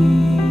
you.